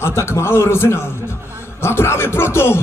a tak málo rozená. A právě proto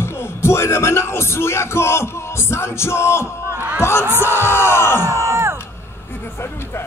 pojedeme na Oslu jako Sancho Panza! Sedujte!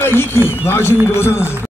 がいい気がしにございます。